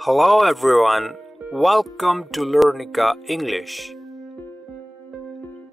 Hello everyone, welcome to Learnica English.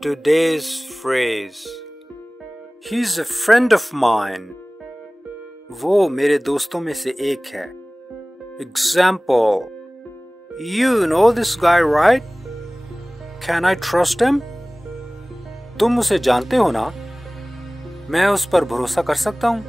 Today's phrase He's a friend of mine. वो मेरे दोस्तों में से एक है Example You know this guy, right? Can I trust him? तुम उसे जानते हो ना मैं उस पर भरोसा कर सकता हूं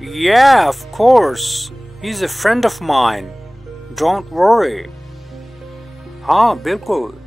Yeah, of course. He's a friend of mine. Don't worry. हाँ बिल्कुल।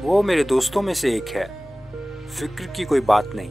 वो मेरे दोस्तों में से एक है। फ़िक्र की कोई बात नहीं।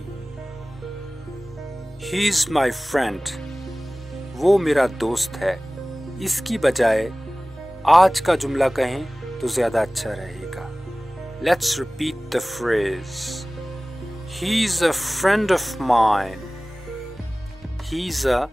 ही इज़ माई फ्रेंड वो मेरा दोस्त है। इसकी बजाय, आज का जुमला कहें तो ज़्यादा अच्छा रहेगा। Let's repeat the phrase he is a friend of mine he is a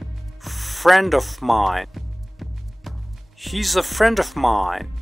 friend of mine. He's a friend of mine.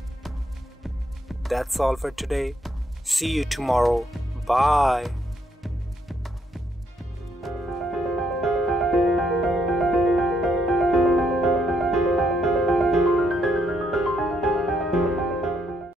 That's all for today. See you tomorrow. Bye.